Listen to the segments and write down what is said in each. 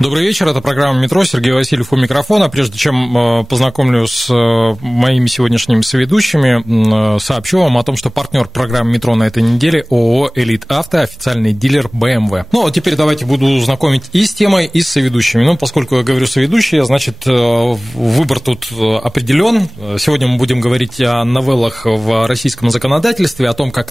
Добрый вечер, это программа «Метро», Сергей Васильев у микрофона. Прежде чем э, познакомлю с э, моими сегодняшними соведущими, э, сообщу вам о том, что партнер программы «Метро» на этой неделе ООО «Элит Авто», официальный дилер BMW. Ну, а теперь давайте буду знакомить и с темой, и с соведущими. Ну, поскольку я говорю соведущие, значит, выбор тут определен. Сегодня мы будем говорить о новеллах в российском законодательстве, о том, как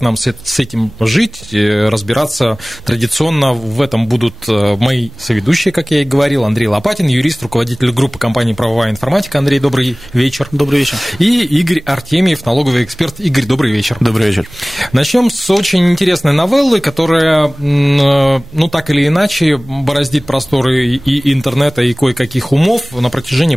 нам с этим жить, разбираться. Традиционно в этом будут мои соведущие, как я и говорил, Андрей Лопатин, юрист, руководитель группы компании «Правовая информатика». Андрей, добрый вечер. Добрый вечер. И Игорь Артемьев, налоговый эксперт. Игорь, добрый вечер. Добрый вечер. Начнем с очень интересной новеллы, которая, ну, так или иначе, бороздит просторы и интернета, и кое-каких умов. На протяжении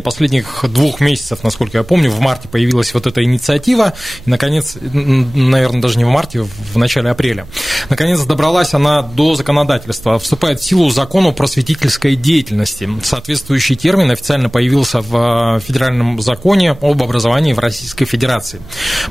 последних двух месяцев, насколько я помню, в марте появилась вот эта инициатива. И, наконец, наверное, даже не в марте, в начале апреля. Наконец, добралась она до законодательства. Вступает в силу закон о просветительской деятельности деятельности. Соответствующий термин официально появился в э, федеральном законе об образовании в Российской Федерации.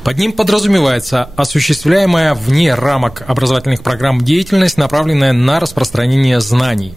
Под ним подразумевается осуществляемая вне рамок образовательных программ деятельность, направленная на распространение знаний.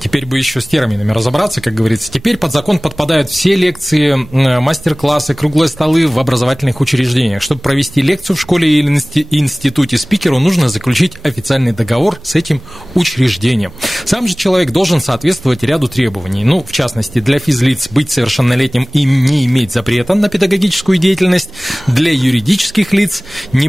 Теперь бы еще с терминами разобраться, как говорится. Теперь под закон подпадают все лекции, э, мастер-классы, круглые столы в образовательных учреждениях. Чтобы провести лекцию в школе или институте спикеру, нужно заключить официальный договор с этим учреждением. Сам же человек должен соответствовать соответствовать ряду требований. Ну, в частности, для физлиц быть совершеннолетним и не иметь запрета на педагогическую деятельность, для юридических лиц не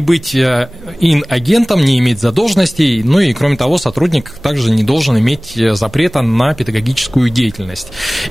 быть э, ин-агентом, не иметь задолженностей, ну и, кроме того, сотрудник также не должен иметь э, запрета на педагогическую деятельность.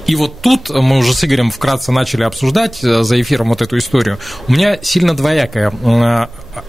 И вот тут мы уже с Игорем вкратце начали обсуждать э, за эфиром вот эту историю. У меня сильно двоякое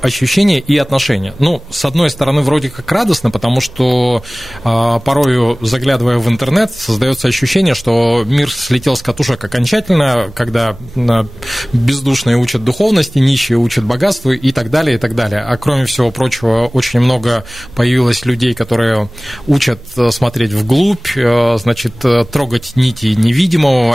ощущение и отношение. Ну, с одной стороны, вроде как радостно, потому что э, порою, заглядывая в интернет, создается ощущение, что мир слетел с катушек окончательно, когда э, бездушные учат духовности, нищие учат богатству и так далее, и так далее. А кроме всего прочего, очень много появилось людей, которые учат э, смотреть вглубь, э, значит, э, трогать нити невидимого,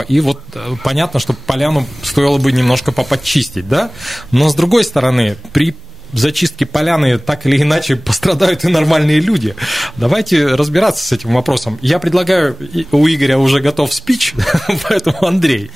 и вот э, понятно, что поляну стоило бы немножко поподчистить, да? Но с другой стороны, при зачистки поляны так или иначе пострадают и нормальные люди. Давайте разбираться с этим вопросом. Я предлагаю, у Игоря уже готов спич, поэтому, Андрей,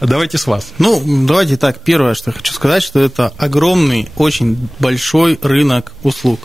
давайте с вас. Ну, давайте так, первое, что я хочу сказать, что это огромный, очень большой рынок услуг,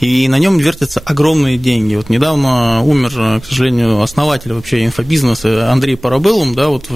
и на нем вертятся огромные деньги. Вот недавно умер, к сожалению, основатель вообще инфобизнеса Андрей Парабеллум, да, вот,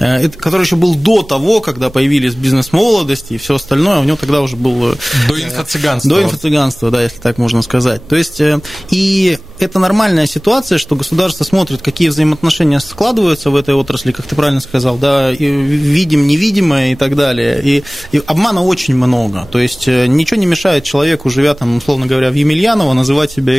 э, который еще был до того, когда появились бизнес-молодости и все остальное, у него тогда уже был до инфо-цыганства. До инфо-цыганства, да, если так можно сказать. То есть, э, и это нормальная ситуация, что государство смотрит, какие взаимоотношения складываются в этой отрасли, как ты правильно сказал, да, видим, невидимое и так далее. И, и обмана очень много. То есть, э, ничего не мешает человеку, живя там, условно говоря, в Емельяново, называть себя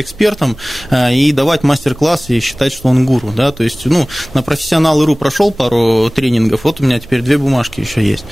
экспертом э, и давать мастер-класс и считать, что он гуру, да, то есть, ну, на профессионал.ру прошел пару тренингов, вот у меня теперь две бумажки еще есть.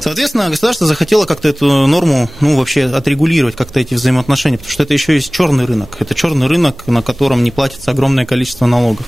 Соответственно, государство захотело как-то эту норму ну, вообще отрегулировать как-то эти взаимоотношения, потому что это еще есть черный рынок. Это черный рынок, на котором не платится огромное количество налогов.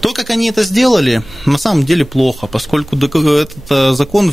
То, как они это сделали, на самом деле плохо, поскольку этот э, закон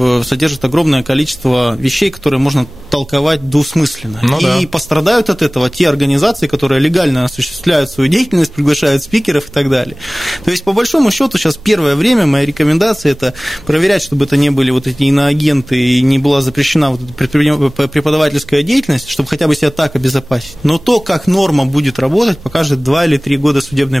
содержит огромное количество вещей, которые можно толковать двусмысленно. Ну, и да. пострадают от этого те организации, которые легально осуществляют свою деятельность, приглашают спикеров и так далее. То есть, по большому счету, сейчас первое время моя рекомендация это проверять, чтобы это не были вот эти иноагенты и не была запрещена вот эта преподавательская деятельность, чтобы хотя бы себя так обезопасить. Но то, как норма будет работать, покажет 2 или 3 года судебной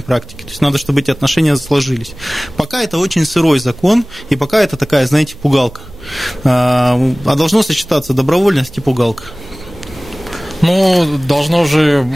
практики. То есть надо, чтобы эти отношения сложились. Пока это очень сырой закон, и пока это такая, знаете, пугалка. А, а должно сочетаться добровольность и пугалка. Ну, должно же...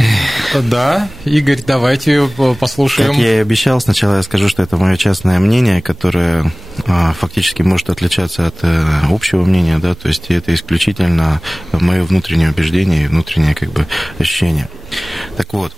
Да, Игорь, давайте послушаем. Как я и обещал, сначала я скажу, что это мое частное мнение, которое а, фактически может отличаться от э, общего мнения, да, то есть это исключительно мое внутреннее убеждение и внутреннее как бы ощущение. Так вот,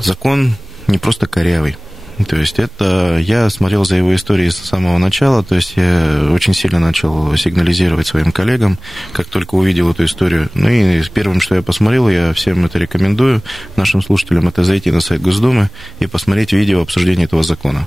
закон не просто корявый, То есть это я смотрел за его историей с самого начала, то есть я очень сильно начал сигнализировать своим коллегам, как только увидел эту историю. Ну и первым, что я посмотрел, я всем это рекомендую, нашим слушателям, это зайти на сайт Госдумы и посмотреть видео обсуждения этого закона.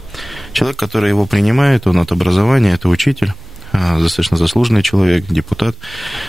Человек, который его принимает, он от образования, это учитель, а, достаточно заслуженный человек, депутат,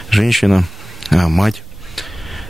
женщина, а, мать.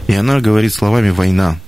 И она говорит словами «война».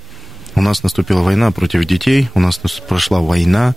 Нас наступила война против детей, у нас прошла война,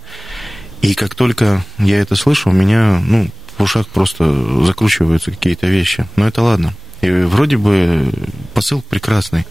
и как только я это слышу, у меня, ну, в ушах просто закручиваются какие-то вещи. Но это ладно. И вроде бы посыл прекрасный.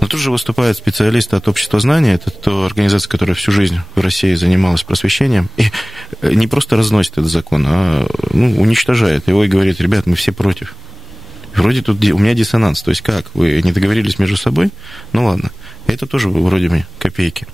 Но тут же выступают специалисты от общества знания, это то организация, которая всю жизнь в России занималась просвещением, и не просто разносит этот закон, а ну, уничтожает его и говорит, ребят, мы все против. Вроде тут у меня диссонанс. То есть как? Вы не договорились между собой? Ну ладно. Это тоже вроде бы копейки.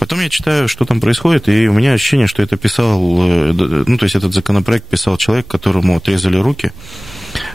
Потом я читаю, что там происходит, и у меня ощущение, что это писал, э, ну, то есть этот законопроект писал человек, которому отрезали руки,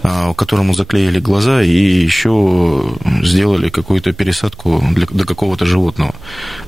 а, которому заклеили глаза и еще сделали какую-то пересадку для, для какого-то животного.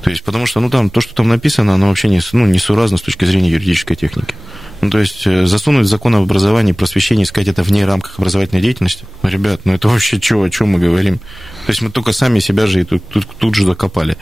То есть, потому что, ну, там, то, что там написано, оно вообще не, ну, несуразно с точки зрения юридической техники. Ну, то есть э, засунуть закон об образовании просвещении, сказать это вне рамках образовательной деятельности, ребят, ну это вообще что, о чем мы говорим? То есть мы только сами себя же и тут, тут, тут же закопали.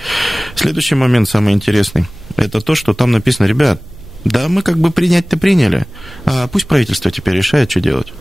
Следующий момент, самый интересный, это то, что там написано, ребят, да, мы как бы принять-то приняли, а пусть правительство теперь решает, что делать.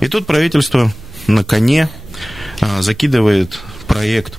И тут правительство на коне а, закидывает проект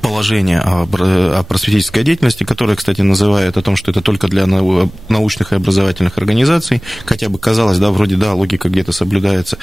положение о просветительской деятельности, которое, кстати, называет о том, что это только для научных и образовательных организаций, хотя бы казалось, да, вроде, да, логика где-то соблюдается.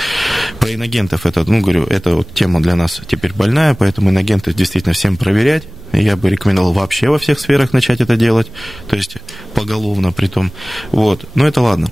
Про иногентов это, ну, говорю, это вот тема для нас теперь больная, поэтому иногентов действительно всем проверять. Я бы рекомендовал вообще во всех сферах начать это делать, то есть поголовно при том. Вот, но это ладно.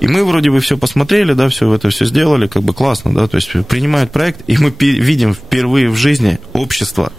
И мы вроде бы все посмотрели, да, все это все сделали, как бы классно, да, то есть принимают проект, и мы видим впервые в жизни общество,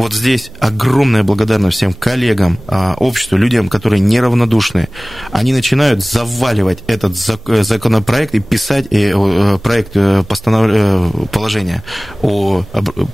вот здесь огромная благодарность всем коллегам, а, обществу, людям, которые неравнодушны. Они начинают заваливать этот э, законопроект и писать э, проект э, постанов... положения о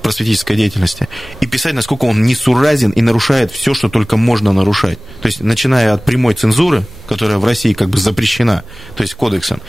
просветительской деятельности. И писать, насколько он несуразен и нарушает все, что только можно нарушать. То есть, начиная от прямой цензуры, которая в России как бы запрещена, то есть кодексом,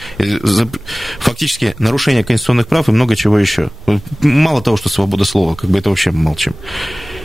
фактически нарушение конституционных прав и много чего еще. Мало того, что свобода слова, как бы это вообще молчим.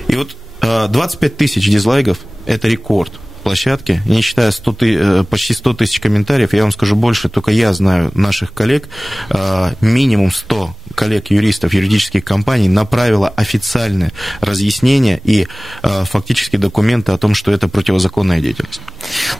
И вот 25 э, тысяч дизлайков – это рекорд площадке, не считая 100 ты, э, почти 100 тысяч комментариев, я вам скажу больше, только я знаю наших коллег, э, минимум 100 коллег-юристов юридических компаний направило официальное разъяснение и фактически документы о том, что это противозаконная деятельность.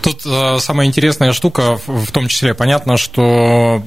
Тут самая интересная штука, в том числе понятно, что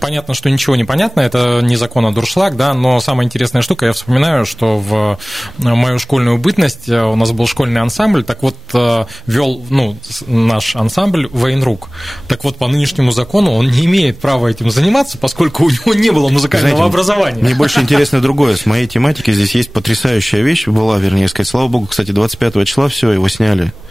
понятно, что ничего не понятно, это не закон, а дуршлаг, да, но самая интересная штука, я вспоминаю, что в мою школьную бытность э, у нас был школьный ансамбль, так вот э, вел, ну, наш ансамбль военрук. Так вот, по нынешнему закону он не имеет права этим заниматься, поскольку у него не было музыкального Знаете, образования. Мне больше интересно другое. С моей тематики здесь есть потрясающая вещь, была, вернее сказать, слава богу, кстати, 25 числа все, его сняли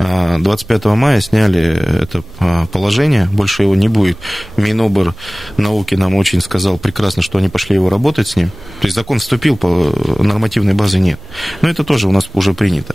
25 мая сняли это а, положение, больше его не будет. Минобр науки нам очень сказал прекрасно, что они пошли его работать с ним. То есть закон вступил, по нормативной базы нет. Но это тоже у нас уже принято.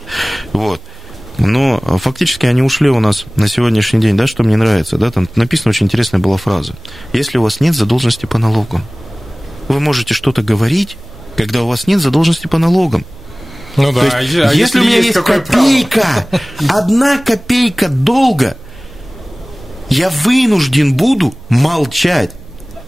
Вот. Но фактически они ушли у нас на сегодняшний день, да, что мне нравится, да, там написана очень интересная была фраза. Если у вас нет задолженности по налогам, вы можете что-то говорить, когда у вас нет задолженности по налогам. Ну да, То есть, а если, если у меня есть, есть копейка, право? одна копейка долга, я вынужден буду молчать.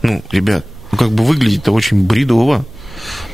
Ну, ребят, ну как бы выглядит-то очень бредово.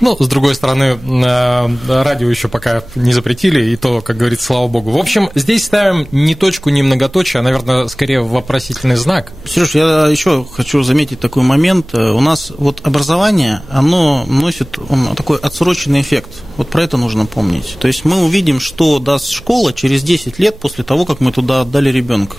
Ну, с другой стороны, э, радио еще пока не запретили, и то, как говорится, слава богу. В общем, здесь ставим не точку, не многоточие, а, наверное, скорее вопросительный знак. Сереж, я еще хочу заметить такой момент. У нас вот образование, оно носит такой отсроченный эффект. Вот про это нужно помнить. То есть мы увидим, что даст школа через 10 лет после того, как мы туда отдали ребенка.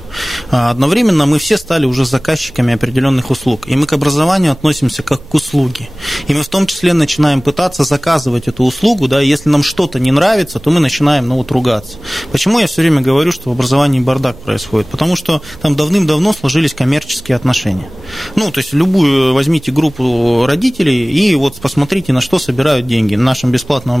А одновременно мы все стали уже заказчиками определенных услуг. И мы к образованию относимся как к услуге. И мы в том числе начинаем пытаться заказывать эту услугу, да, если нам что-то не нравится, то мы начинаем, ну, вот, ругаться. Почему я все время говорю, что в образовании бардак происходит? Потому что там давным-давно сложились коммерческие отношения. Ну, то есть любую возьмите группу родителей и вот посмотрите, на что собирают деньги на нашем бесплатном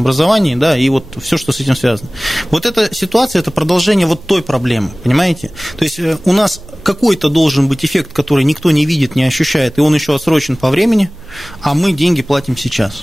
образовании, да, и вот все, что с этим связано. Вот эта ситуация, это продолжение вот той проблемы, понимаете? То есть э, у нас какой-то должен быть эффект, который никто не видит, не ощущает, и он еще отсрочен по времени, а мы деньги платим сейчас.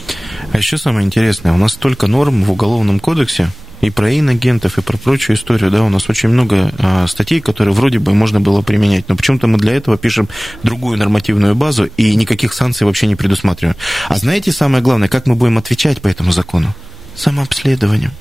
А еще самое интересное, у нас столько норм в Уголовном кодексе, и про инагентов, и про прочую историю, да, у нас очень много а, статей, которые вроде бы можно было применять, но почему-то мы для этого пишем другую нормативную базу и никаких санкций вообще не предусматриваем. А знаете самое главное, как мы будем отвечать по этому закону? Самообследованием.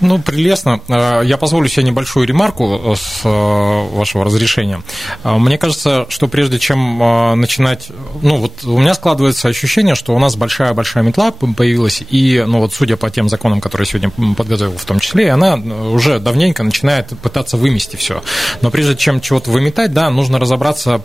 Ну, прелестно. А, я позволю себе небольшую ремарку э, с э, вашего разрешения. Мне кажется, что прежде чем начинать... Ну, вот у меня складывается ощущение, что у нас большая-большая метла появилась, и, ну, вот судя по тем законам, которые сегодня подготовил в том числе, она уже давненько начинает пытаться вымести все. Но прежде чем чего-то выметать, да, нужно разобраться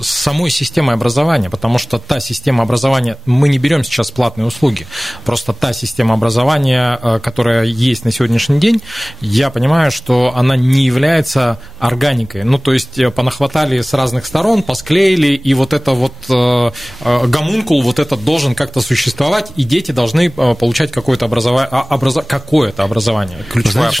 с самой системой образования, потому что та система образования... Мы не берем сейчас платные услуги, просто та система образования, э, которая есть на сегодняшний день, я понимаю, что она не является органикой. Ну, то есть э, понахватали с разных сторон, посклеили, и вот это вот э, э гомункул, вот этот должен как-то существовать, и дети должны э, получать какое-то образование, образо, какое-то образование. Ключевая Знаешь,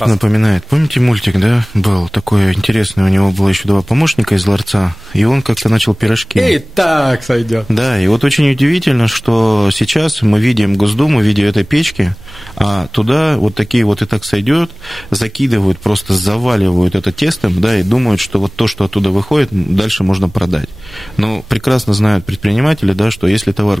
напоминает? Помните мультик, да, был такой интересный, у него было еще два помощника из ларца, и он как-то начал пирожки. Эй, так сойдет. Да, и вот очень удивительно, что сейчас мы видим Госдуму в виде этой печки, а туда вот такие вот и так сойдет, закидывают, просто заваливают это тестом, да, и думают, что вот то, что оттуда выходит, дальше можно продать. Но прекрасно знают предприниматели, да, что если товар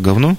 говно,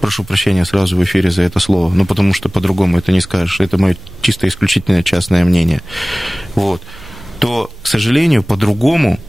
прошу прощения сразу в эфире за это слово, ну, потому что по-другому это не скажешь, это мое чисто исключительное частное мнение, вот, то, к сожалению, по-другому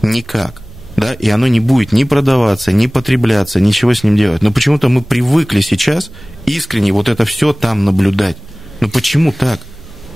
никак да, и оно не будет ни продаваться, ни потребляться, ничего с ним делать. Но почему-то мы привыкли сейчас искренне вот это все там наблюдать. Ну почему так?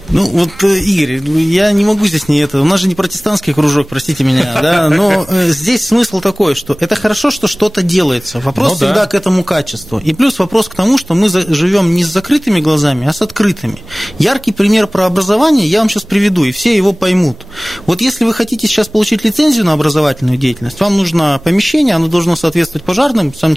Ну, вот, э, Игорь, ну, я не могу здесь не это. У нас же не протестантский кружок, простите меня, да, но э, здесь смысл такой, что это хорошо, что что-то делается. Вопрос ну, всегда да. к этому качеству. И плюс вопрос к тому, что мы живем не с закрытыми глазами, а с открытыми. Яркий пример про образование я вам сейчас приведу, и все его поймут. Вот если вы хотите сейчас получить лицензию на образовательную деятельность, вам нужно помещение, оно должно соответствовать пожарным, самым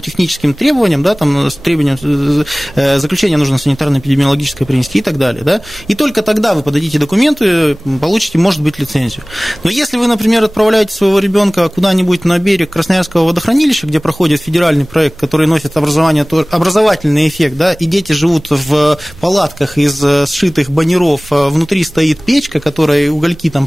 техническим требованиям, да, там, э, заключения нужно санитарно-эпидемиологическое принести и так далее, да, и только тогда тогда вы подадите документы, получите, может быть, лицензию. Но если вы, например, отправляете своего ребенка куда-нибудь на берег Красноярского водохранилища, где проходит федеральный проект, который носит образование, образовательный эффект, да, и дети живут в палатках из э, сшитых баннеров, э, внутри стоит печка, которой угольки там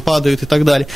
падают и так далее,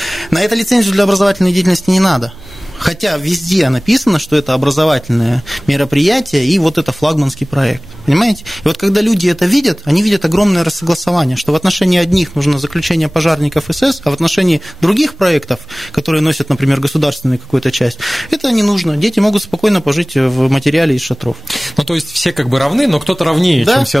на это лицензию для образовательной деятельности не надо. Хотя везде написано, что это образовательное мероприятие и вот это флагманский проект. Понимаете? И вот когда люди это видят, они видят огромное рассогласование, что в отношении одних нужно заключение пожарников СС, а в отношении других проектов, которые носят, например, государственную какую-то часть, это не нужно. Дети могут спокойно пожить в материале из шатров. Ну, то есть все как бы равны, но кто-то равнее, да? чем все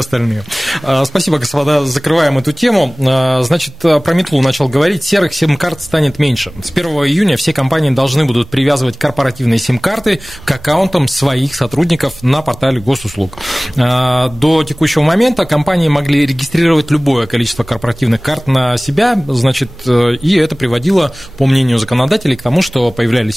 остальные. А, спасибо, господа. Закрываем эту тему. А, значит, про метлу начал говорить. Серых сим-карт станет меньше. С 1 июня все компании должны будут привязывать привязывать корпоративные сим-карты к аккаунтам своих сотрудников на портале госуслуг. А, до текущего момента компании могли регистрировать любое количество корпоративных карт на себя, значит, э, и это приводило, по мнению законодателей, к тому, что появлялись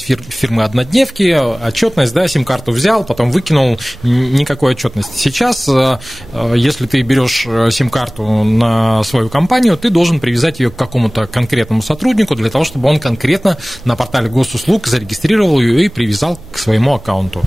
фирмы-однодневки, отчетность, да, сим-карту взял, потом выкинул, никакой отчетности. Сейчас, э, э, если ты берешь сим-карту на свою компанию, ты должен привязать ее к какому-то конкретному сотруднику для того, чтобы он конкретно на портале госуслуг зарегистрировал зарегистрировал ее и привязал к своему аккаунту.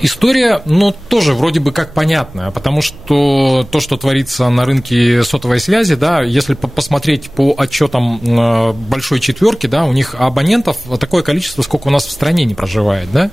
История, ну, тоже вроде бы как понятная, потому что то, что творится на рынке сотовой связи, да, если посмотреть по отчетам э, большой четверки, да, у них абонентов такое количество, сколько у нас в стране не проживает, да.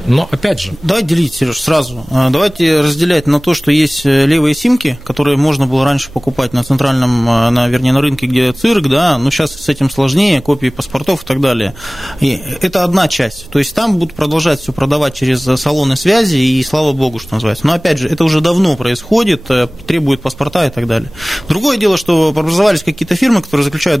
Но опять же. Давайте делить, Сереж, сразу. А, давайте разделять на то, что есть э, левые симки, которые можно было раньше покупать на центральном, э, на, вернее, на рынке, где цирк, да, но сейчас с этим сложнее, копии паспортов и так далее. И это одна часть. То есть там будут продолжать все продавать через салоны связи, и слава богу, что называется. Но опять же, это уже давно происходит, э, требует паспорта и так далее. Другое дело, что образовались какие-то фирмы, которые заключают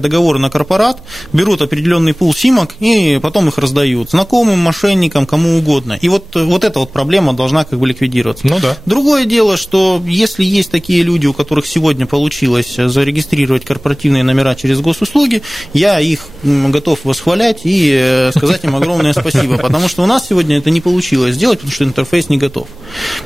договоры на корпорат, берут определенный пул симок и потом их раздают знакомым, мошенникам, кому угодно. И вот, вот эта вот проблема должна как бы ликвидироваться. Ну да. Другое дело, что если есть такие люди, у которых сегодня получилось зарегистрировать корпоративные номера через госуслуги, я их готов восхвалять и э, сказать им огромное спасибо, потому что у нас сегодня это не получилось сделать, потому что интерфейс не готов.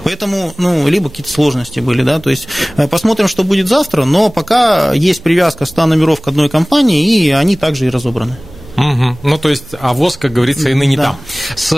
Поэтому, ну, либо какие-то сложности были, да, то есть э, посмотрим, что будет завтра, но пока есть привязка 100 номеров к одной компании, и они также и разобраны. Угу. Ну, то есть, а ВОЗ, как говорится, и ныне да. там. С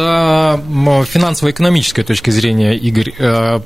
финансово-экономической точки зрения, Игорь, э,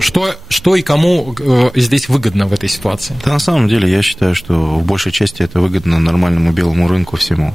что, что и кому э, здесь выгодно в этой ситуации? Да, на самом деле, я считаю, что в большей части это выгодно нормальному белому рынку всему.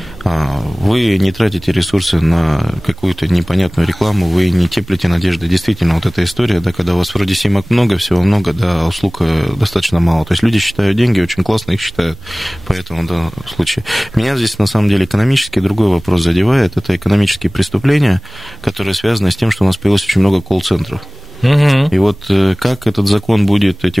А, вы не тратите ресурсы на какую-то непонятную рекламу, вы не теплите надежды. Действительно, вот эта история, да, когда у вас вроде симок много, всего много, да, а услуг э, достаточно мало. То есть люди считают деньги, очень классно их считают. Поэтому, да, в случае. Меня здесь, на самом деле, экономически другой вопрос задевает. Это экономические преступления, которые связаны с тем, что у нас появилось очень много колл-центров. Угу. И вот э, как этот закон будет эти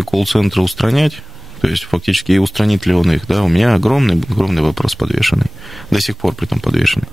колл-центры устранять, то есть фактически и устранит ли он их, да, у меня огромный, огромный вопрос подвешенный, до сих пор при этом подвешенный.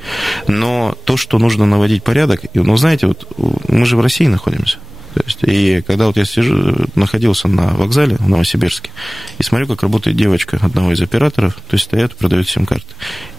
Но то, что нужно наводить порядок, ну, знаете, вот мы же в России находимся, то есть, и когда вот я сижу, находился на вокзале в Новосибирске, и смотрю, как работает девочка одного из операторов, то есть стоят, продают сим-карты.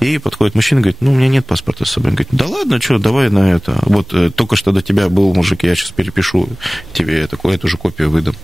И подходит мужчина и говорит, ну, у меня нет паспорта с собой. Он говорит, да ладно, что, давай на это. Вот э, только что до тебя был мужик, я сейчас перепишу тебе такую, эту же копию выдам.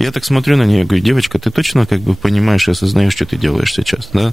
Я так смотрю на нее и говорю, девочка, ты точно как бы понимаешь и осознаешь, что ты делаешь сейчас, да?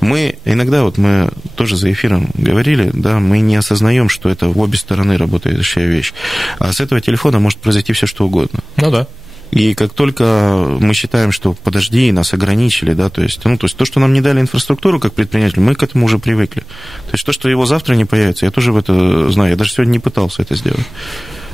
Мы иногда, вот мы тоже за эфиром говорили, да, мы не осознаем, что это в обе стороны работающая вещь. А с этого телефона может произойти все что угодно. Ну да. И как только мы считаем, что подожди, нас ограничили, да, то есть, ну, то есть то, что нам не дали инфраструктуру как предприниматель, мы к этому уже привыкли. То есть то, что его завтра не появится, я тоже в это знаю, я даже сегодня не пытался это сделать.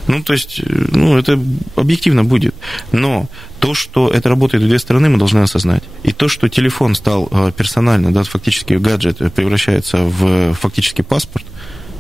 Ну, то есть, ну, это объективно будет. Но то, что это работает в две стороны, мы должны осознать. И то, что телефон стал э, персонально, да, фактически гаджет превращается в фактически паспорт,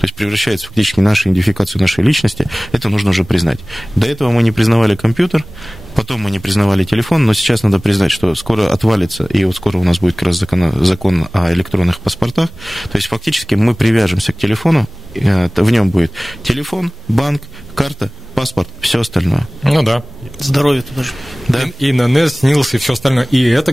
то есть превращается фактически в нашу идентификацию нашей личности, это нужно уже признать. До этого мы не признавали компьютер, потом мы не признавали телефон, но сейчас надо признать, что скоро отвалится, и вот скоро у нас будет как раз закон, закон о электронных паспортах. То есть фактически мы привяжемся к телефону, э, в нем будет телефон, банк, карта, паспорт, все остальное. Ну да. Здоровье туда же. Да. И, и ННС, СНИЛС и все остальное. И это,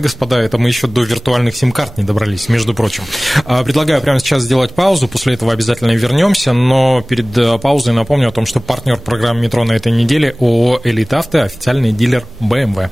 господа, это мы еще до виртуальных сим-карт не добрались, между прочим. А, предлагаю прямо сейчас сделать паузу, после этого обязательно вернемся, но перед э, паузой напомню о том, что партнер программы «Метро» на этой неделе ООО «Элит Авто», официальный дилер BMW.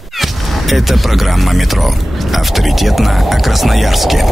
Это программа «Метро». Авторитетно о Красноярске.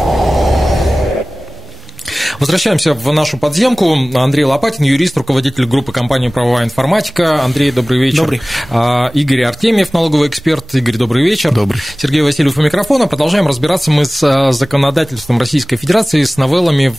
Возвращаемся в нашу подземку. Андрей Лопатин, юрист, руководитель группы компании «Правовая информатика». Андрей, добрый вечер. Добрый. А, Игорь Артемьев, налоговый эксперт. Игорь, добрый вечер. Добрый. Сергей Васильев у микрофона. Продолжаем разбираться мы с а, законодательством Российской Федерации, с новеллами,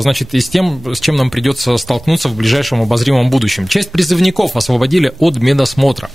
значит, и с тем, с чем нам придется столкнуться в ближайшем обозримом будущем. Часть призывников освободили от медосмотра.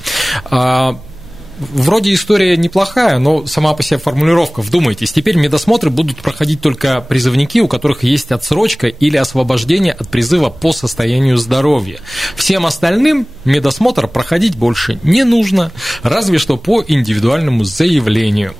Вроде история неплохая, но сама по себе формулировка, вдумайтесь, теперь медосмотры будут проходить только призывники, у которых есть отсрочка или освобождение от призыва по состоянию здоровья. Всем остальным медосмотр проходить больше не нужно, разве что по индивидуальному заявлению.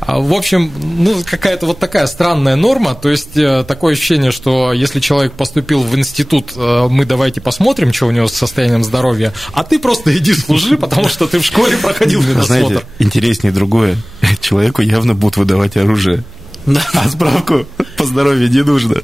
А, в общем, ну, какая-то вот такая странная норма, то есть э, такое ощущение, что если человек поступил в институт, э, мы давайте посмотрим, что у него с состоянием здоровья, а ты просто иди служи, потому что ты в школе проходил знаете, интереснее другое. Человеку явно будут выдавать оружие. Да. А справку по здоровью не нужно.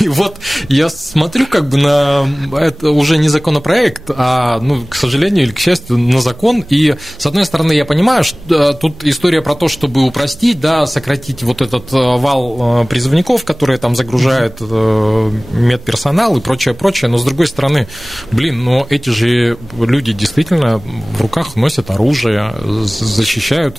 И вот я смотрю как бы на это уже не законопроект, а, ну, к сожалению или к счастью, на закон. И, с одной стороны, я понимаю, что э, тут история про то, чтобы упростить, да, сократить вот этот э, вал э, призывников, которые там загружают медперсонал и прочее, прочее. Но, с другой стороны, блин, но эти же люди действительно в руках носят оружие, защищают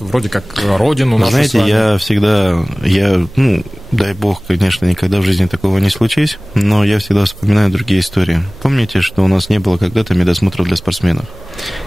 вроде как родину нашу Знаете, я всегда, я, ну, дай бог, конечно, никогда в жизни такого не случись, но я всегда вспоминаю другие истории. Помните, что у нас не было когда-то медосмотров для спортсменов?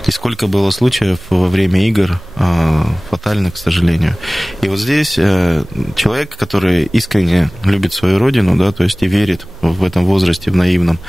И сколько было случаев во время игр а, фатальных, к сожалению. И вот здесь э, человек, который искренне любит свою родину, да, то есть и верит в этом возрасте, в наивном,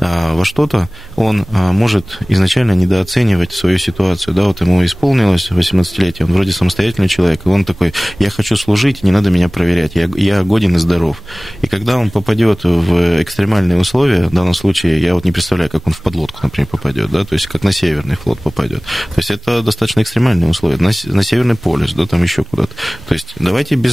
а, во что-то, он а, может изначально недооценивать свою ситуацию. Да, вот ему исполнилось 18-летие, он вроде самостоятельный человек, и он такой, я хочу служить, не надо меня проверять, я, я годен и здоров. И когда он попадет в экстремальные условия, в данном случае, я вот не представляю, как он в подлодку, например, попадет, да, то есть как на Северный флот попадет. То есть это достаточно экстремальные условия. На, на Северный полюс, да, там еще куда-то. То есть давайте без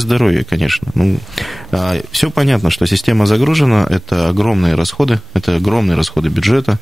здоровья, конечно. Ну, а, все понятно, что система загружена, это огромные расходы, это огромные расходы бюджета,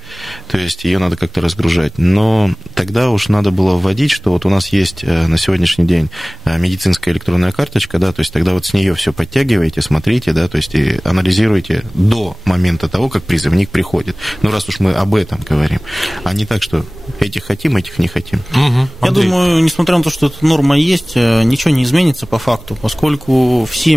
то есть ее надо как-то разгружать. Но тогда уж надо было вводить, что вот у нас есть э, на сегодняшний день э, медицинская электронная карточка, да, то есть тогда вот с нее все подтягиваете, смотрите, да, то есть и анализируете до момента того, как призывник приходит. Ну, раз уж мы об этом говорим, а не так, что этих хотим, этих не хотим. Угу. Я думаю, несмотря на то, что эта норма есть, э, ничего не изменится по факту, поскольку все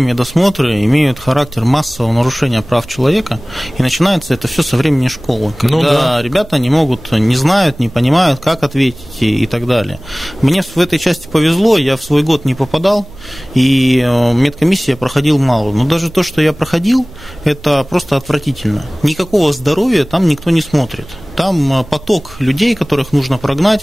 медосмотры имеют характер массового нарушения прав человека, и начинается это все со времени школы, ну когда ну, да. ребята не могут, не знают, не понимают, как ответить и, и так далее. Мне в этой части повезло, я в свой год не попадал, и э, медкомиссия проходил мало. Но даже то, что я проходил, это просто отвратительно. Никакого здоровья там никто не смотрит. Там э, поток людей, которых нужно прогнать,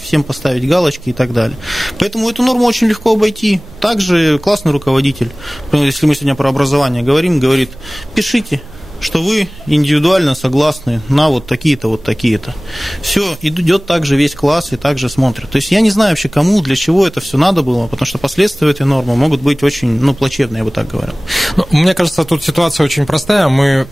всем поставить галочки и так далее. Поэтому эту норму очень легко обойти. Также классный руководитель, если мы сегодня про образование говорим, говорит, пишите, что вы индивидуально согласны на вот такие-то, вот такие-то. Все, идет также весь класс и также смотрят. То есть я не знаю вообще, кому, для чего это все надо было, потому что последствия этой нормы могут быть очень, ну, плачевные, я бы так говорил. Ну, мне кажется, тут ситуация очень простая. Мы,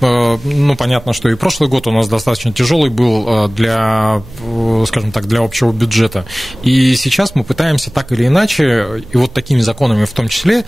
э, ну, понятно, что и прошлый год у нас достаточно тяжелый был э, для, э, скажем так, для общего бюджета. И сейчас мы пытаемся так или иначе, и вот такими законами в том числе,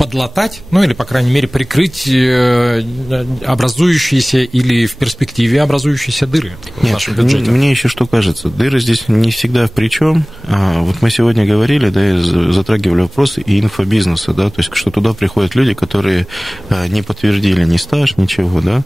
подлатать, ну или, по крайней мере, прикрыть э, образующиеся или в перспективе образующиеся дыры Нет, в нашем бюджете. Мне еще что кажется, дыры здесь не всегда в причем. А, вот мы сегодня говорили, да, затрагивали вопросы и инфобизнеса, да, то есть, что туда приходят люди, которые а, не подтвердили ни стаж, ничего, да.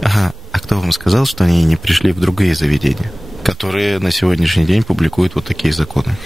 Ага. А кто вам сказал, что они не пришли в другие заведения? Которые на сегодняшний день публикуют вот такие законы.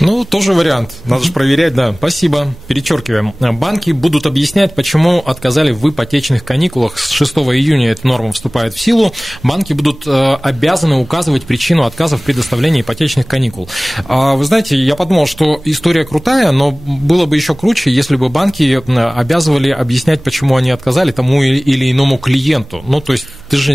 Ну, тоже вариант. Надо же проверять, да. Спасибо. Перечеркиваем. Банки будут объяснять, почему отказали в ипотечных каникулах. С 6 июня эта норма вступает в силу. Банки будут э, обязаны указывать причину отказа в предоставлении ипотечных каникул. А, вы знаете, я подумал, что история крутая, но было бы еще круче, если бы банки э, обязывали объяснять, почему они отказали тому или иному клиенту. Ну, то есть, ты же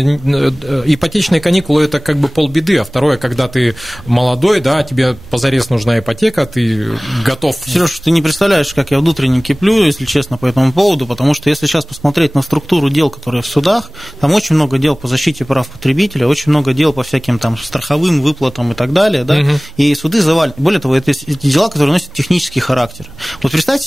э, ипотечные каникулы это как бы полбеды беды, а второе, когда ты молодой, да, тебе позарез нужна ипотека, ты готов... Сереж, ты не представляешь, как я внутренне киплю, если честно, по этому поводу, потому что если сейчас посмотреть на структуру дел, которые в судах, там очень много дел по защите прав потребителя, очень много дел по всяким там страховым выплатам и так далее, да, угу. и суды завалены. Более того, это дела, которые носят технический характер. Вот представьте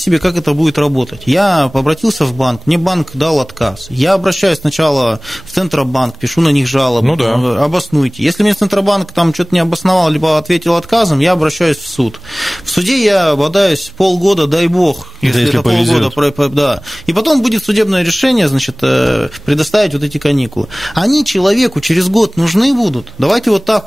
себе, как это будет работать. Я обратился в банк, мне банк дал отказ. Я обращаюсь сначала в Центробанк, пишу на них жалобу, ну, да. обоснуйте. Если мне Центробанк там что-то не обосновал, либо ответил отказом, я обращаюсь в суд. В суде я бодаюсь полгода, дай бог, если, если это повезет. полгода, да. И потом будет судебное решение, значит, э, предоставить вот эти каникулы. Они человеку через год нужны будут. Давайте вот так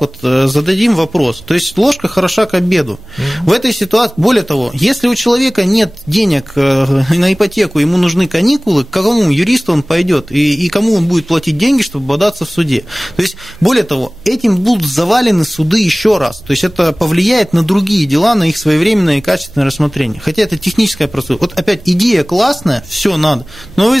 вот э, зададим вопрос. То есть ложка хороша к обеду. Mm-hmm. В этой ситуации, более того, если у человека нет денег э, на ипотеку, ему нужны каникулы, к какому юристу он пойдет и, и кому он будет платить деньги, чтобы бодаться в суде. То есть, более того, этим будут завалены суды еще раз. То есть это повлияет на другие дела, на их своевременное и качественное рассмотрение. Хотя это техническая процедура. Вот опять идея классная, все надо, но вы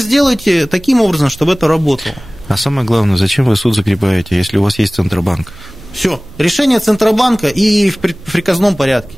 сделайте таким образом, чтобы это работало. А самое главное, зачем вы суд закрепаете, если у вас есть Центробанк? Все, решение Центробанка и в приказном порядке.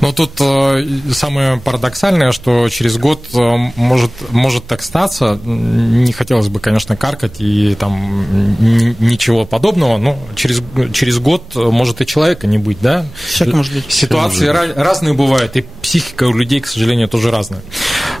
Но тут э, самое парадоксальное, что через год э, может, может так статься. Не хотелось бы, конечно, каркать и там ничего подобного, но через, через год может и человека не быть, да? Всяко может быть. Ситуации раз, разные бывают. И психика у людей, к сожалению, тоже разная.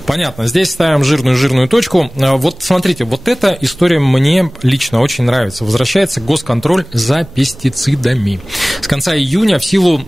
Понятно, здесь ставим жирную-жирную точку. Вот смотрите, вот эта история мне лично очень нравится. Возвращается госконтроль за пестицидами. С конца июня в силу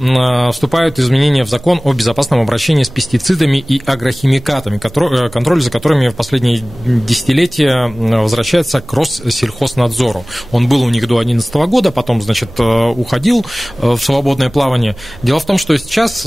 вступают изменения в закон о безопасном обращении с пестицидами и агрохимикатами, э, контроль за которыми в последние десятилетия возвращается к Россельхознадзору. Он был у них до 2011 года, потом, значит, э, уходил э, в свободное плавание. Дело в том, что сейчас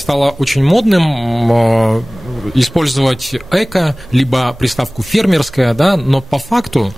стало очень модным использовать эко, либо приставку фермерская, да, но по факту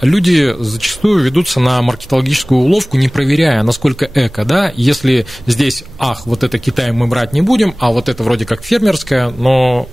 люди зачастую ведутся на маркетологическую уловку, не проверяя, насколько эко, да, если здесь, ах, вот это Китай мы брать не будем, а вот это вроде как фермерское, но,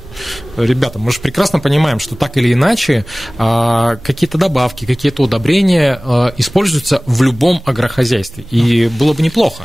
ребята, мы же прекрасно понимаем, что так или иначе а, какие-то добавки, какие-то удобрения а, используются в любом агрохозяйстве, и было бы неплохо.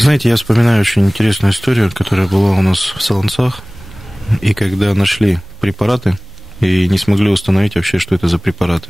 Знаете, я вспоминаю очень интересную историю, которая была у нас в Солонцах, и когда нашли препараты, и не смогли установить вообще, что это за препараты,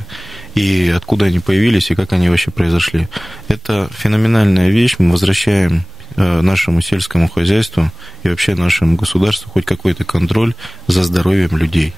и откуда они появились, и как они вообще произошли. Это феноменальная вещь, мы возвращаем нашему сельскому хозяйству и вообще нашему государству хоть какой-то контроль за здоровьем людей.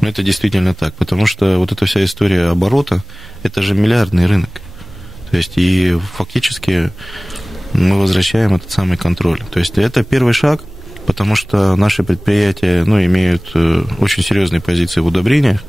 Но это действительно так, потому что вот эта вся история оборота, это же миллиардный рынок. То есть и фактически мы возвращаем этот самый контроль. То есть это первый шаг – потому что наши предприятия ну, имеют э, очень серьезные позиции в удобрениях,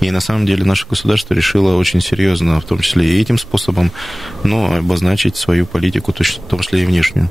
и на самом деле наше государство решило очень серьезно, в том числе и этим способом, ну, обозначить свою политику, в том числе и внешнюю.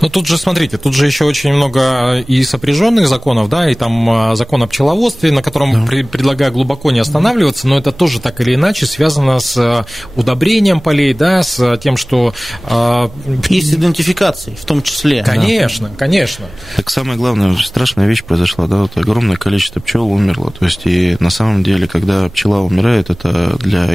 Ну, тут же, смотрите, тут же еще очень много и сопряженных законов, да, и там а, закон о пчеловодстве, на котором да. при, предлагаю глубоко не останавливаться, но это тоже так или иначе связано с а, удобрением полей, да, с тем, что... А, и с идентификацией в том числе. Конечно, да. конечно. Так самое главное, страшная вещь произошла, да, вот огромное количество пчел умерло, то есть и на самом деле, когда пчела умирает, это для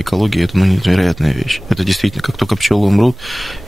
экологии это ну, невероятная вещь. Это действительно, как только пчелы умрут,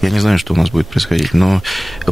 я не знаю, что у нас будет происходить, но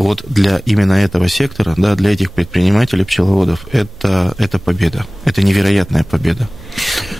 вот для именно этого сектора, да, для этих предпринимателей, пчеловодов, это, это победа. Это невероятная победа.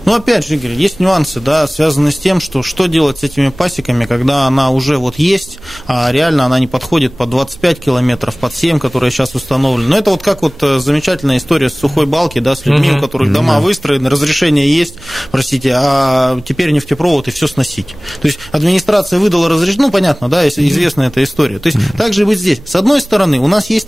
Ну, опять же, Игорь, есть нюансы, да, связанные с тем, что что делать с этими пасеками, когда она уже вот есть, а реально она не подходит под 25 километров, под 7, которые сейчас установлены. Но это вот как вот э, замечательная история с сухой балки, да, с людьми, у которых дома выстроены, разрешение есть, простите, а теперь нефтепровод и все сносить. То есть администрация выдала разрешение, ну, понятно, да, известна эта история. То есть mm-hmm. так же быть здесь. С одной стороны, у нас есть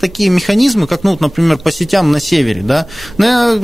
такие механизмы, как, ну, вот, например, по сетям на севере, да,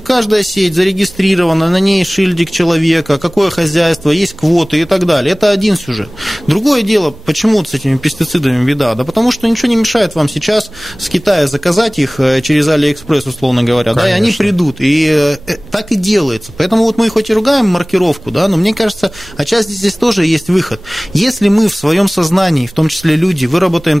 каждая сеть зарегистрирована, на ней шильдик человека, какое хозяйство, есть квоты и так далее. Это один сюжет. Другое дело, почему с этими пестицидами беда? Да потому что ничего не мешает вам сейчас с Китая заказать их э, через Алиэкспресс, условно говоря, Конечно. да, и они придут. И э, так и делается. Поэтому вот мы хоть и ругаем маркировку, да, но мне кажется, отчасти здесь тоже есть выход. Если мы в своем сознании, в том числе люди, выработаем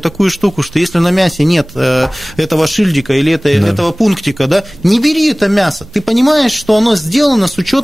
такую штуку, что если на мясе нет э, этого шильдика или это, да. этого пунктика, да, не бери это мясо. Ты понимаешь, что оно сделано с учетом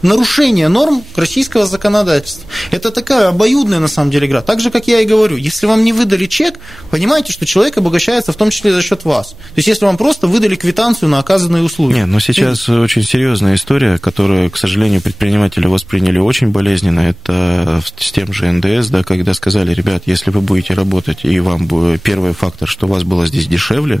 нарушения норм российского законодательства. Это такая обоюдная, на самом деле, игра. Так же, как я и говорю, если вам не выдали чек, понимаете, что человек обогащается в том числе за счет вас. То есть, если вам просто выдали квитанцию на оказанные услуги. Нет, но сейчас и... очень серьезная история, которую, к сожалению, предприниматели восприняли очень болезненно. Это с тем же НДС, да, когда сказали, ребят, если вы будете работать, и вам первый фактор, что у вас было здесь дешевле,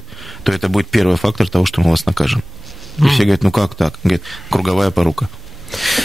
то это будет первый фактор того, что мы вас накажем. И все говорят, ну как так? Говорит, круговая порука.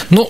Ну,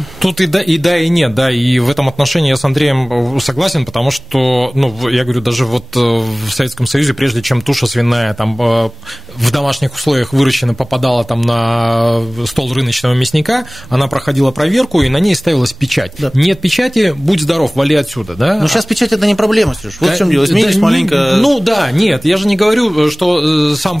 тут и да, и да, и нет, да, и в этом отношении я с Андреем э, согласен, потому что, ну, я говорю, даже вот э, в Советском Союзе, прежде чем туша свиная там э, в домашних условиях выращена попадала там на стол рыночного мясника, она проходила проверку, и на ней ставилась печать. Да. Нет печати, будь здоров, вали отсюда, да? Но сейчас печать это не проблема, Сереж. Вот да, в чем дело, изменились да, маленько. Ну да, нет, я же не говорю, что сам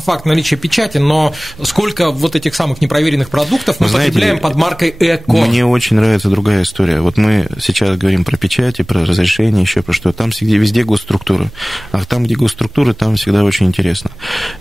факт наличия печати, но сколько вот этих самых непроверенных продуктов мы Знаете, потребляем под маркой маркой эко. Мне очень нравится другая история. Вот мы сейчас говорим про печати, про разрешение, еще про что. Там везде, везде госструктуры. А там, где госструктуры, там всегда очень интересно.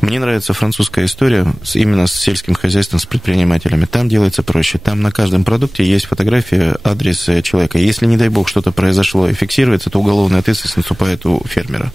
Мне нравится французская история именно с сельским хозяйством, с предпринимателями. Там делается проще. Там на каждом продукте есть фотография, адрес человека. Если, не дай бог, что-то произошло и фиксируется, то уголовная ответственность наступает у фермера.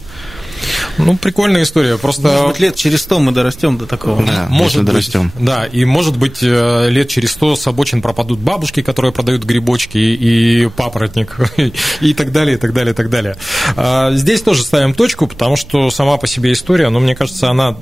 Ну, прикольная история. Просто... Может быть, лет через сто мы дорастем до такого. Да, может быть, дорастем. Да, и может быть э, лет через сто с обочин пропадут бабушки, которые продают грибочки и папоротник, и так далее, и так далее, и так далее. А, Здесь тоже ставим точку, потому что сама по себе история, но мне кажется, она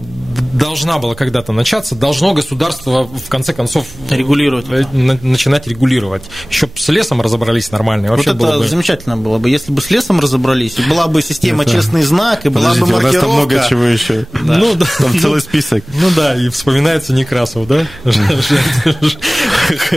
должна была когда-то начаться, должно государство в конце концов Регулировать. э, на- начинать регулировать. Еще с лесом разобрались нормально, и Вот вообще это было бы... замечательно было бы, если бы с лесом разобрались, и была бы система честный знак, и была бы Подождите, у нас там много маркировка. чего еще. Ну, да. Там целый список. Ну да, и вспоминается Некрасов, да?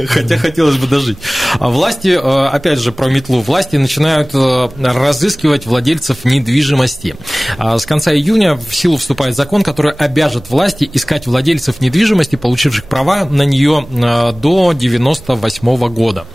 Хотя хотелось бы дожить. А власти, э, опять же, про метлу. Власти начинают э, разыскивать владельцев недвижимости. А С конца июня в силу вступает закон, который обяжет власти искать владельцев недвижимости, получивших права на нее э, до 98 года.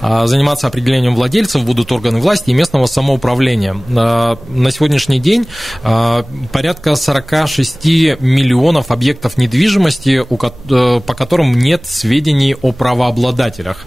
А Заниматься определением владельцев будут органы власти и местного самоуправления. А, На сегодняшний день а, порядка 46 миллионов объектов недвижимости, э, по которым нет сведений о правообладателях.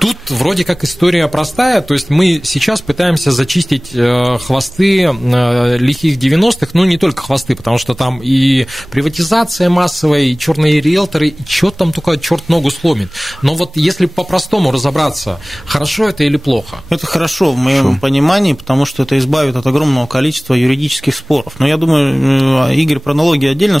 Тут вроде как история простая, то есть мы сейчас пытаемся зачистить э, хвосты э, лихих 90-х, ну не только хвосты, потому что там и приватизация массовая, и черные риэлторы, и что там только черт ногу сломит. Но вот если по-простому разобраться, хорошо это или плохо? Это хорошо в моем понимании, потому что это избавит от огромного количества юридических споров. Но я думаю, э, Игорь про налоги отдельно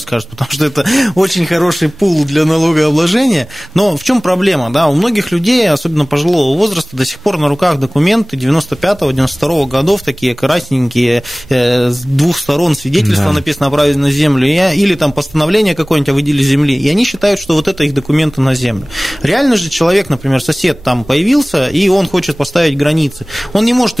скажет, потому что это очень хороший пул для налогообложения. Но в чем проблема? Да, у многих людей, особенно пожилого возраста, до сих пор на руках документы 95-92 годов, такие красненькие, э, с двух сторон свидетельство Да. написано о праве на землю, и- или там постановление какое-нибудь о выделе земли, и они считают, что вот это их документы на землю. Реально же человек, например, сосед там появился, и он хочет поставить границы. Он не может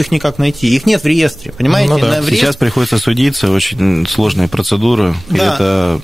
их никак найти, их нет в реестре, понимаете? Ну да. В реестре- Сейчас приходится судиться, очень сложная процедура. И Да. это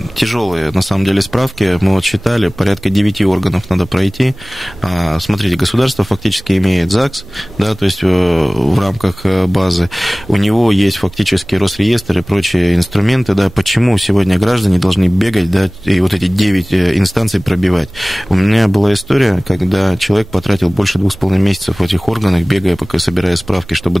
тяжелые, на самом деле, справки. Мы вот считали, порядка 9 органов надо пройти. А, Смотрите, государство фактически имеет ЗАГС, да, то есть э, в рамках э, базы. У него есть фактически Росреестр и прочие инструменты, да. Почему сегодня граждане должны бегать, да, и вот эти 9 э, инстанций пробивать? У меня была история, когда человек потратил больше двух с половиной месяцев в этих органах, бегая, пока собирая справки, чтобы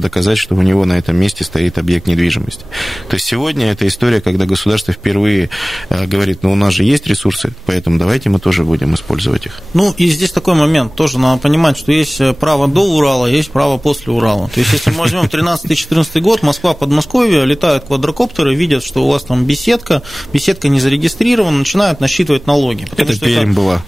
доказать, что у него на этом месте стоит объект недвижимости. То есть сегодня это история, когда государство впервые говорит, ну у нас же есть ресурсы, поэтому давайте мы тоже будем использовать их. Ну, и здесь такой момент, тоже надо понимать, что есть э, право до Урала, есть право после Урала. То есть, если мы возьмем 13-14 год, Москва, Подмосковье, летают квадрокоптеры, видят, что у вас там беседка, беседка не зарегистрирована, начинают насчитывать налоги. Это что Пермь была.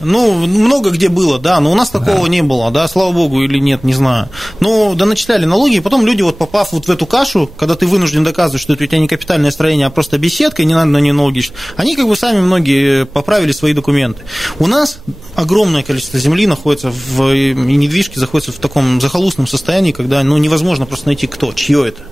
Ну, много где было, да, но у нас такого не было, да, слава богу или нет, не знаю. Ну, да начисляли налоги, и потом люди, вот попав вот в эту кашу, когда ты вынужден доказывать, что это у тебя не капитальное строение, а просто беседка, и не надо на нее налоги, они как бы сами многие поправили свои документы. У нас огромное количество земли находится в, недвижки находится в таком захолустном состоянии, когда ну, невозможно просто найти кто, чье это.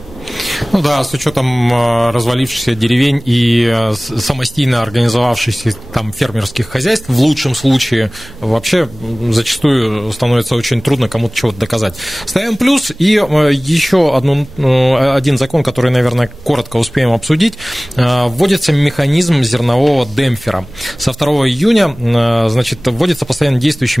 Ну да, с учетом э, развалившихся деревень и э, самостийно организовавшихся там фермерских хозяйств, в лучшем случае вообще зачастую становится очень трудно кому-то чего-то доказать. Ставим плюс и э, еще одну, один закон, который, наверное, коротко успеем обсудить. Вводится механизм зернового демпфера. Со 2 июня, значит, вводится постоянно действующий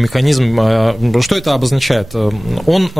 механизм. Что это обозначает? Он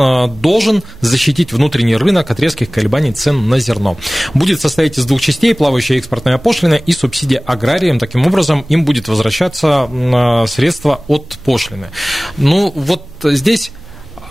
должен защитить внутренний рынок от резких колебаний цен на зерно. Будет состоять из двух частей, плавающая экспортная пошлина и субсидия аграриям. Таким образом, им будет возвращаться э, средства от пошлины. Ну, вот здесь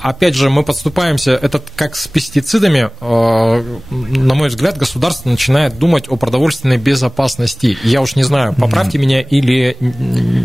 опять же, мы подступаемся, это как с пестицидами, э, на мой взгляд, государство начинает думать о продовольственной безопасности. Я уж не знаю, поправьте меня или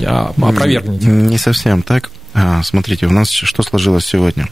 а, опровергните. Не совсем так. А, Смотрите, у нас что сложилось сегодня?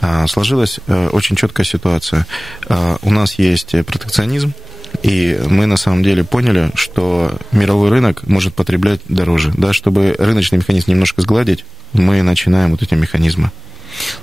А, Сложилась э, очень четкая ситуация. А, У нас есть протекционизм, и мы на самом деле поняли, что мировой рынок может потреблять дороже. Да, чтобы рыночный механизм немножко сгладить, мы начинаем вот эти механизмы.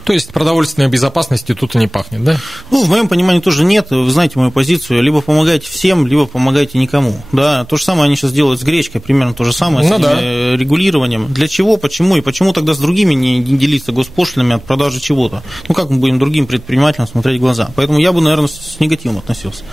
То есть продовольственной безопасностью тут и не пахнет, да? Ну, в моем понимании тоже нет. Вы знаете мою позицию. Либо помогайте всем, либо помогайте никому. Да, то же самое они сейчас делают с гречкой, примерно то же самое, Ну с да. э, регулированием. Для чего, почему и почему тогда с другими не делиться госпошлинами от продажи чего-то? Ну, как мы будем другим предпринимателям смотреть в глаза? Поэтому я бы, наверное, с негативом относился.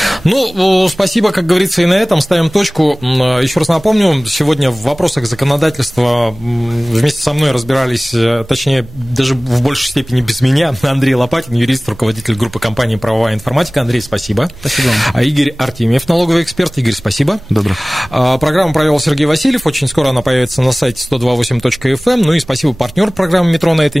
Ну, спасибо, как говорится, и на этом ставим точку. М, Еще раз напомню, сегодня в вопросах законодательства вместе со мной разбирались, э, точнее, даже в большей степени без меня, Андрей Лопатин, юрист, руководитель группы компании «Правовая информатика». Андрей, спасибо. Спасибо. А Игорь Артемьев, налоговый эксперт. Игорь, спасибо. Добро. А, программу провел Сергей Васильев. Очень скоро она появится на сайте 128.fm. Эм. Ну и спасибо партнер программы «Метро» на этой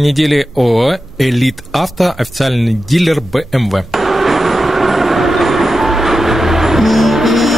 неделе ООО «Элит Авто», официальный дилер BMW.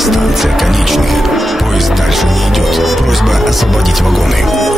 Станция конечная. Поезд дальше не идет. Просьба освободить вагоны.